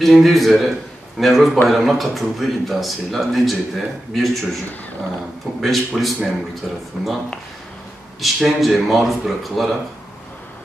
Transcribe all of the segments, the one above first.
Bilindiği üzere Nevroz Bayramı'na katıldığı iddiasıyla Lice'de bir çocuk 5 polis memuru tarafından işkenceye maruz bırakılarak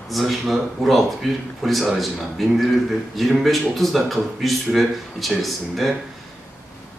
zırhlı Uraltı bir polis aracına bindirildi. 25-30 dakikalık bir süre içerisinde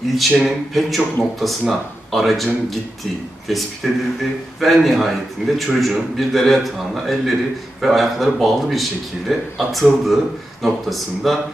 ilçenin pek çok noktasına aracın gittiği tespit edildi ve en nihayetinde çocuğun bir dere yatağına elleri ve ayakları bağlı bir şekilde atıldığı noktasında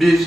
bir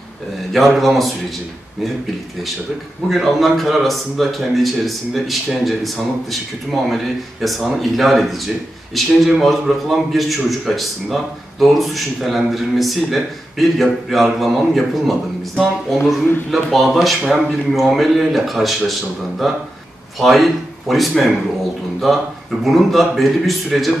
e, yargılama sürecini hep birlikte yaşadık. Bugün alınan karar aslında kendi içerisinde işkence, insanlık dışı kötü muamele yasağını ihlal edici, işkenceye maruz bırakılan bir çocuk açısından doğru suç nitelendirilmesiyle bir yargılamanın yapılmadığını bizden onuruyla bağdaşmayan bir muameleyle karşılaşıldığında fail polis memuru olduğunda ve bunun da belli bir sürece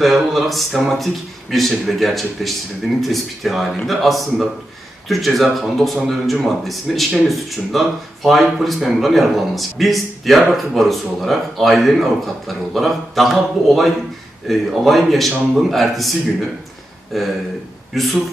dayalı olarak sistematik bir şekilde gerçekleştirildiğini tespiti halinde aslında Türk Ceza Kanunu 94. maddesinde işkence suçundan fail polis memurlarının yargılanması. Biz Diyarbakır Barosu olarak, ailelerin avukatları olarak daha bu olay e, olayın yaşandığının ertesi günü e, Yusuf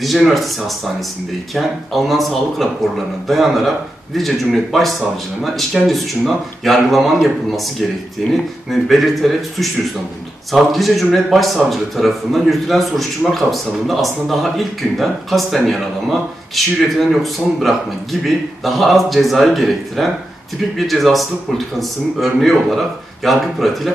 Dicle Üniversitesi Hastanesi'ndeyken alınan sağlık raporlarına dayanarak Dicle Cumhuriyet Başsavcılığına işkence suçundan yargılamanın yapılması gerektiğini belirterek suç duyurusunda bulundu. Savcılıca Cumhuriyet Başsavcılığı tarafından yürütülen soruşturma kapsamında aslında daha ilk günden kasten yaralama, kişi hürriyetinden yoksun bırakma gibi daha az cezayı gerektiren tipik bir cezasızlık politikasının örneği olarak yargı pratiğiyle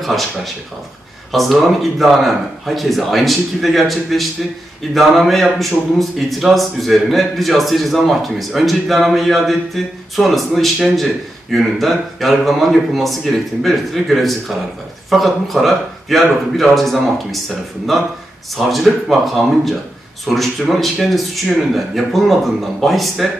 karşı karşıya kaldık. Hazırlanan iddianame hakeze aynı şekilde gerçekleşti. İddianameye yapmış olduğumuz itiraz üzerine Lice Asya Ceza Mahkemesi önce iddianameyi iade etti, sonrasında işkence yönünden yargılamanın yapılması gerektiğini belirterek görevsiz karar verdi. Fakat bu karar Diyarbakır Bir Ağır Ceza Mahkemesi tarafından savcılık makamınca soruşturmanın işkence suçu yönünden yapılmadığından bahiste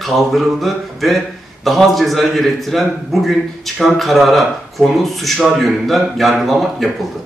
kaldırıldı ve daha az cezayı gerektiren bugün çıkan karara konu suçlar yönünden yargılama yapıldı.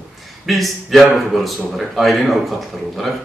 Biz Diyarbakır Barosu olarak, ailenin avukatları olarak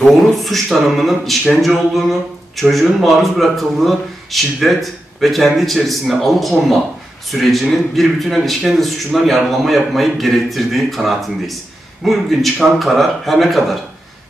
doğru suç tanımının işkence olduğunu, çocuğun maruz bırakıldığı şiddet ve kendi içerisinde alıkonma sürecinin bir bütünen işkence suçundan yargılama yapmayı gerektirdiği kanaatindeyiz. Bugün çıkan karar her ne kadar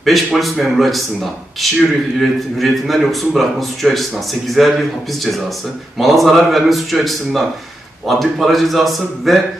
5 polis memuru açısından, kişi hürriyetinden yoksun bırakma suçu açısından 8'er yıl hapis cezası, mala zarar verme suçu açısından adli para cezası ve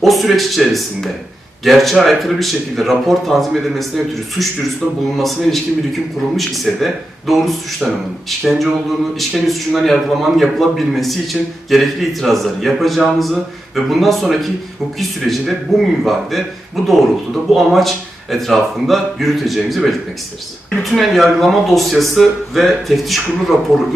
o süreç içerisinde gerçeğe aykırı bir şekilde rapor tanzim edilmesine ötürü suç duyurusunda bulunmasına ilişkin bir hüküm kurulmuş ise de doğru suç tanımının işkence olduğunu, işkence suçundan yargılamanın yapılabilmesi için gerekli itirazları yapacağımızı ve bundan sonraki hukuki süreci de bu minvalde, bu doğrultuda, bu amaç etrafında yürüteceğimizi belirtmek isteriz. Bütün el yargılama dosyası ve teftiş kurulu raporu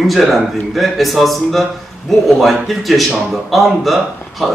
incelendiğinde esasında bu olay ilk yaşandığı anda e,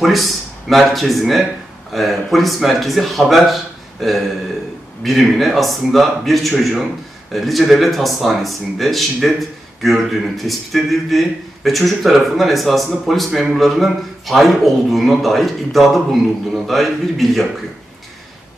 polis merkezine e, polis merkezi haber e, birimine aslında bir çocuğun e, Lice Devlet Hastanesi'nde şiddet gördüğünün tespit edildiği ve çocuk tarafından esasında polis memurlarının fail olduğuna dair iddiada bulunduğuna dair bir bilgi akıyor.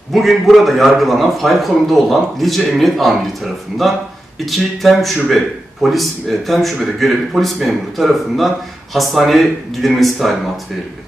Bugün burada yargılanan fail konumda olan Lice Emniyet Amiri tarafından iki tem şube polis e, tem şubede görevli polis memuru tarafından hastaneye gidilmesi talimatı veriliyor.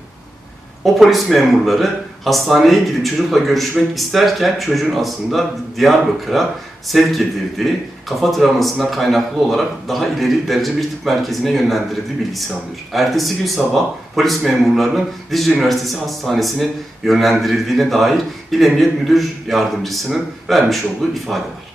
O polis memurları hastaneye gidip çocukla görüşmek isterken çocuğun aslında Diyarbakır'a sevk edildiği, kafa travmasından kaynaklı olarak daha ileri derece bir tıp merkezine yönlendirildiği bilgisi alıyor. Ertesi gün sabah polis memurlarının Dicle Üniversitesi Hastanesi'ne yönlendirildiğine dair İl Emniyet Müdür Yardımcısının vermiş olduğu ifade var.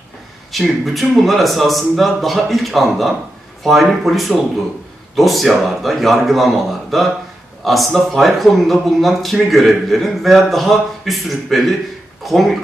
Şimdi bütün bunlar esasında daha ilk andan failin polis olduğu dosyalarda, yargılamalarda aslında fail konumunda bulunan kimi görevlilerin veya daha üst rütbeli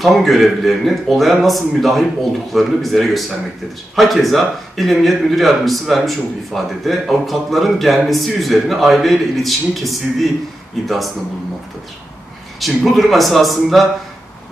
kamu görevlilerinin olaya nasıl müdahil olduklarını bizlere göstermektedir. Hakeza İl Emniyet Müdür Yardımcısı vermiş olduğu ifadede avukatların gelmesi üzerine aileyle iletişimin kesildiği iddiasında bulunmaktadır. Şimdi bu durum esasında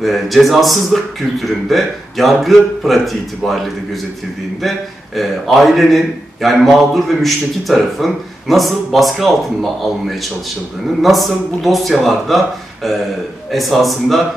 e, cezasızlık kültüründe yargı pratiği itibariyle de gözetildiğinde e, ailenin yani mağdur ve müşteki tarafın nasıl baskı altına alınmaya çalışıldığını, nasıl bu dosyalarda e, esasında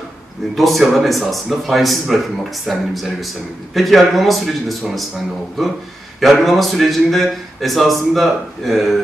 dosyaların esasında failsiz bırakılmak istendiğini bize göstermektedir. Peki yargılama sürecinde sonrasında ne oldu? Yargılama sürecinde esasında e,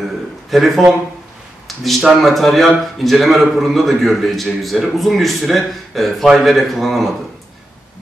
telefon dijital materyal inceleme raporunda da görüleceği üzere uzun bir süre e, failler yakalanamadı.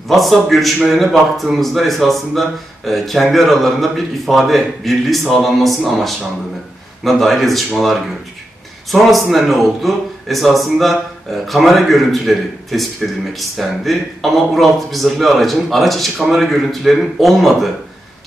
WhatsApp görüşmelerine baktığımızda esasında e, kendi aralarında bir ifade birliği sağlanmasının amaçlandığına dair yazışmalar gördük. Sonrasında ne oldu? Esasında e, kamera görüntüleri tespit edilmek istendi ama Ural tipi zırhlı aracın araç içi kamera görüntülerinin olmadığı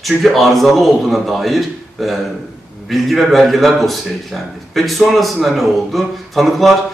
çünkü arızalı olduğuna dair e, bilgi ve belgeler dosyaya eklendi. Peki sonrasında ne oldu? Tanıklar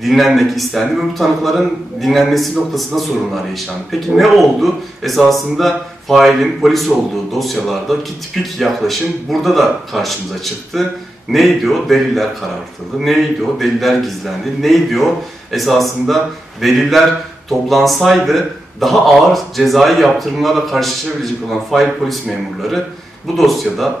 dinlenmek istendi ve bu tanıkların dinlenmesi noktasında sorunlar yaşandı. Peki ne oldu? Esasında failin polis olduğu dosyalardaki tipik yaklaşım burada da karşımıza çıktı. Neydi o? Deliller karartıldı. Neydi o? Deliller gizlendi. Neydi o? Esasında deliller toplansaydı daha ağır cezai yaptırımlarla karşılaşabilecek olan fail polis memurları bu dosyada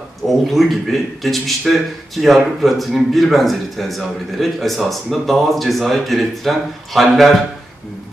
olduğu gibi geçmişteki yargı pratiğinin bir benzeri tezahür ederek esasında daha az cezayı gerektiren haller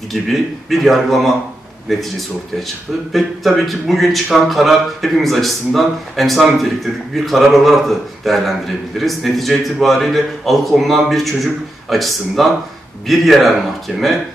gibi bir yargılama neticesi ortaya çıktı. Pek tabii ki bugün çıkan karar hepimiz açısından emsal nitelikte bir karar olarak da değerlendirebiliriz. Netice itibariyle alıkonulan bir çocuk açısından bir yerel mahkeme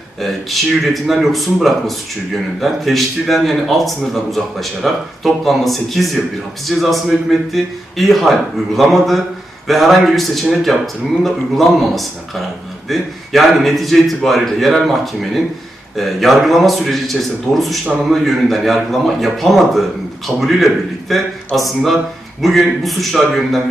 kişi hürriyetinden yoksun bırakma suçu yönünden teşkilden yani alt sınırdan uzaklaşarak toplamda 8 yıl bir hapis cezasını hükmetti. İyi hal uygulamadı ve herhangi bir seçenek yaptırımının da uygulanmamasına karar verdi. Yani netice itibariyle yerel mahkemenin e, yargılama süreci içerisinde doğru suç yönünden yargılama yapamadığı kabulüyle birlikte aslında bugün bu suçlar yönünden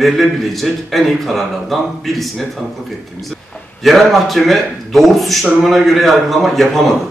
verilebilecek en iyi kararlardan birisine tanıklık ettiğimizi Yerel mahkeme doğru suç tanımına göre yargılama yapamadı.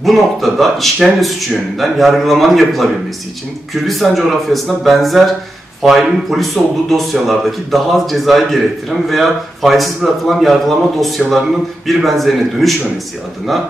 Bu noktada işkence suçu yönünden yargılamanın yapılabilmesi için Kürdistan coğrafyasında benzer failin polis olduğu dosyalardaki daha az cezayı gerektiren veya failsiz bırakılan yargılama dosyalarının bir benzerine dönüşmemesi adına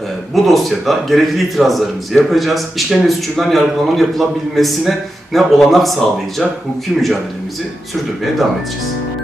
e, bu dosyada gerekli itirazlarımızı yapacağız. İşkence suçundan yargılamanın yapılabilmesine ne olanak sağlayacak hukuki mücadelemizi sürdürmeye devam edeceğiz.